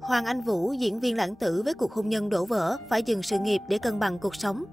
Hoàng Anh Vũ, diễn viên lãng tử với cuộc hôn nhân đổ vỡ, phải dừng sự nghiệp để cân bằng cuộc sống.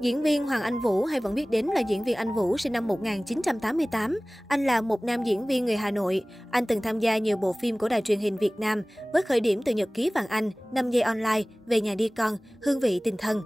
Diễn viên Hoàng Anh Vũ hay vẫn biết đến là diễn viên Anh Vũ sinh năm 1988. Anh là một nam diễn viên người Hà Nội. Anh từng tham gia nhiều bộ phim của đài truyền hình Việt Nam với khởi điểm từ Nhật ký Vàng Anh, 5 giây online, Về nhà đi con, Hương vị tình thân.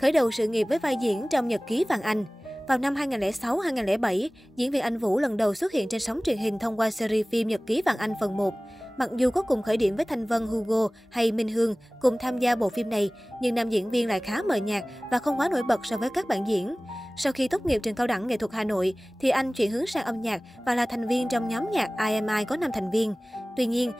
Khởi đầu sự nghiệp với vai diễn trong Nhật ký Vàng Anh. Vào năm 2006-2007, diễn viên Anh Vũ lần đầu xuất hiện trên sóng truyền hình thông qua series phim Nhật ký Vàng Anh phần 1. Mặc dù có cùng khởi điểm với Thanh Vân, Hugo hay Minh Hương cùng tham gia bộ phim này, nhưng nam diễn viên lại khá mờ nhạt và không quá nổi bật so với các bạn diễn. Sau khi tốt nghiệp trường cao đẳng nghệ thuật Hà Nội, thì anh chuyển hướng sang âm nhạc và là thành viên trong nhóm nhạc IMI có 5 thành viên. Tuy nhiên,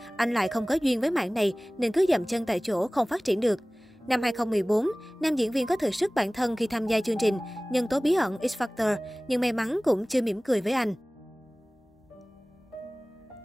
anh lại không có duyên với mảng này nên cứ dậm chân tại chỗ không phát triển được. Năm 2014, nam diễn viên có thử sức bản thân khi tham gia chương trình Nhân tố bí ẩn X Factor, nhưng may mắn cũng chưa mỉm cười với anh.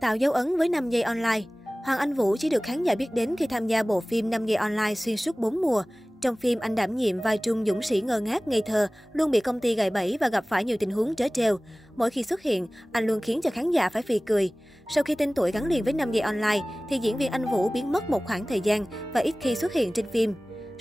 Tạo dấu ấn với 5 giây online Hoàng Anh Vũ chỉ được khán giả biết đến khi tham gia bộ phim 5 giây online xuyên suốt 4 mùa. Trong phim, anh đảm nhiệm vai trung dũng sĩ ngơ ngác, ngây thơ, luôn bị công ty gài bẫy và gặp phải nhiều tình huống trớ trêu. Mỗi khi xuất hiện, anh luôn khiến cho khán giả phải phì cười. Sau khi tên tuổi gắn liền với 5 giây online, thì diễn viên anh Vũ biến mất một khoảng thời gian và ít khi xuất hiện trên phim.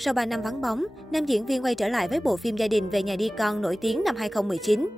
Sau 3 năm vắng bóng, nam diễn viên quay trở lại với bộ phim gia đình về nhà đi con nổi tiếng năm 2019.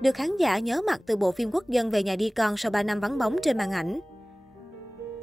Được khán giả nhớ mặt từ bộ phim quốc dân về nhà đi con sau 3 năm vắng bóng trên màn ảnh.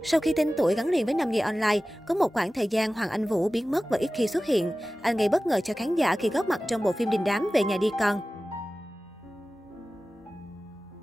Sau khi tên tuổi gắn liền với năm giây online, có một khoảng thời gian Hoàng Anh Vũ biến mất và ít khi xuất hiện. Anh gây bất ngờ cho khán giả khi góp mặt trong bộ phim đình đám về nhà đi con.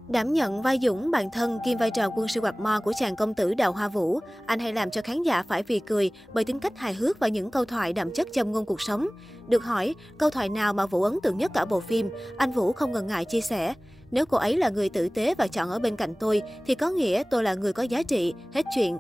Đảm nhận vai Dũng, bạn thân Kim vai trò quân sư quạt mo của chàng công tử Đào Hoa Vũ, anh hay làm cho khán giả phải vì cười bởi tính cách hài hước và những câu thoại đậm chất châm ngôn cuộc sống. Được hỏi, câu thoại nào mà Vũ ấn tượng nhất cả bộ phim, anh Vũ không ngần ngại chia sẻ. Nếu cô ấy là người tử tế và chọn ở bên cạnh tôi, thì có nghĩa tôi là người có giá trị, hết chuyện.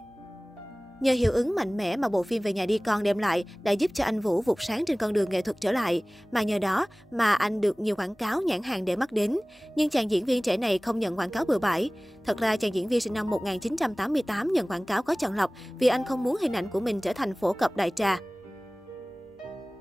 Nhờ hiệu ứng mạnh mẽ mà bộ phim Về nhà đi con đem lại đã giúp cho anh Vũ vụt sáng trên con đường nghệ thuật trở lại. Mà nhờ đó mà anh được nhiều quảng cáo nhãn hàng để mắt đến. Nhưng chàng diễn viên trẻ này không nhận quảng cáo bừa bãi. Thật ra chàng diễn viên sinh năm 1988 nhận quảng cáo có chọn lọc vì anh không muốn hình ảnh của mình trở thành phổ cập đại trà.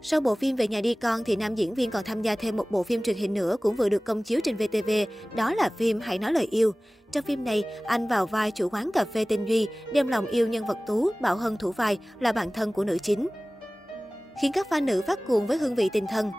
Sau bộ phim Về nhà đi con thì nam diễn viên còn tham gia thêm một bộ phim truyền hình nữa cũng vừa được công chiếu trên VTV, đó là phim Hãy nói lời yêu. Trong phim này, anh vào vai chủ quán cà phê tên Duy, đem lòng yêu nhân vật Tú, Bảo Hân thủ vai là bạn thân của nữ chính. Khiến các fan nữ phát cuồng với hương vị tình thân.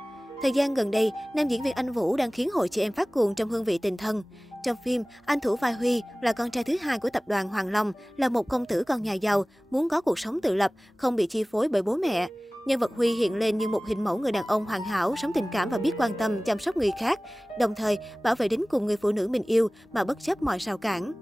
Thời gian gần đây, nam diễn viên Anh Vũ đang khiến hội chị em phát cuồng trong hương vị tình thân. Trong phim, anh thủ vai Huy là con trai thứ hai của tập đoàn Hoàng Long, là một công tử con nhà giàu, muốn có cuộc sống tự lập, không bị chi phối bởi bố mẹ. Nhân vật Huy hiện lên như một hình mẫu người đàn ông hoàn hảo, sống tình cảm và biết quan tâm, chăm sóc người khác, đồng thời bảo vệ đến cùng người phụ nữ mình yêu mà bất chấp mọi rào cản.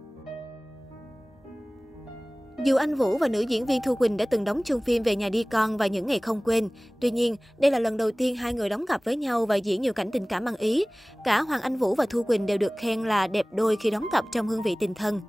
Dù anh Vũ và nữ diễn viên Thu Quỳnh đã từng đóng chung phim về nhà đi con và những ngày không quên, tuy nhiên, đây là lần đầu tiên hai người đóng cặp với nhau và diễn nhiều cảnh tình cảm bằng ý. Cả Hoàng Anh Vũ và Thu Quỳnh đều được khen là đẹp đôi khi đóng cặp trong hương vị tình thân.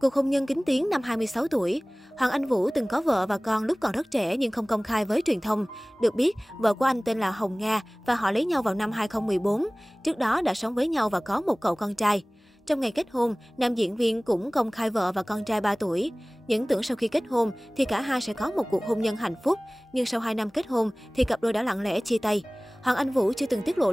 Cuộc hôn nhân kính tiếng năm 26 tuổi. Hoàng Anh Vũ từng có vợ và con lúc còn rất trẻ nhưng không công khai với truyền thông. Được biết, vợ của anh tên là Hồng Nga và họ lấy nhau vào năm 2014. Trước đó đã sống với nhau và có một cậu con trai. Trong ngày kết hôn, nam diễn viên cũng công khai vợ và con trai 3 tuổi. Những tưởng sau khi kết hôn thì cả hai sẽ có một cuộc hôn nhân hạnh phúc, nhưng sau 2 năm kết hôn thì cặp đôi đã lặng lẽ chia tay. Hoàng Anh Vũ chưa từng tiết lộ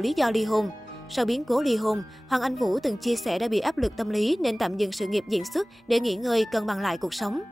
lý do ly hôn. Sau biến cố ly hôn, Hoàng Anh Vũ từng chia sẻ đã bị áp lực tâm lý nên tạm dừng sự nghiệp diễn xuất để nghỉ ngơi cân bằng lại cuộc sống.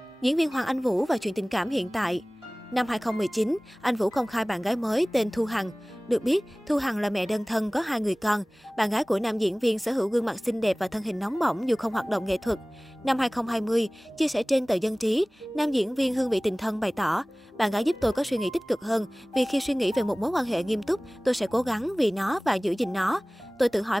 Diễn viên Hoàng Anh Vũ và chuyện tình cảm hiện tại Năm 2019, anh Vũ công khai bạn gái mới tên Thu Hằng. Được biết, Thu Hằng là mẹ đơn thân có hai người con. Bạn gái của nam diễn viên sở hữu gương mặt xinh đẹp và thân hình nóng bỏng dù không hoạt động nghệ thuật. Năm 2020, chia sẻ trên tờ Dân Trí, nam diễn viên Hương vị tình thân bày tỏ, bạn gái giúp tôi có suy nghĩ tích cực hơn, vì khi suy nghĩ về một mối quan hệ nghiêm túc, tôi sẽ cố gắng vì nó và giữ gìn nó. Tôi tự hỏi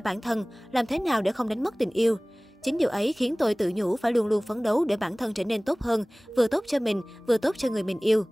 bản thân, làm thế nào để không đánh mất tình yêu? Chính điều ấy khiến tôi tự nhủ phải luôn luôn phấn đấu để bản thân trở nên tốt hơn, vừa tốt cho mình, vừa tốt cho người mình yêu.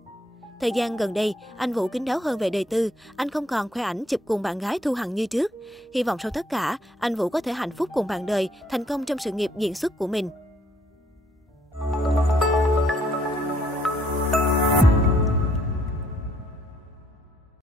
Thời gian gần đây, anh Vũ kín đáo hơn về đời tư, anh không còn khoe ảnh chụp cùng bạn gái Thu Hằng như trước. Hy vọng sau tất cả, anh Vũ có thể hạnh phúc cùng bạn đời, thành công trong sự nghiệp diễn xuất của mình.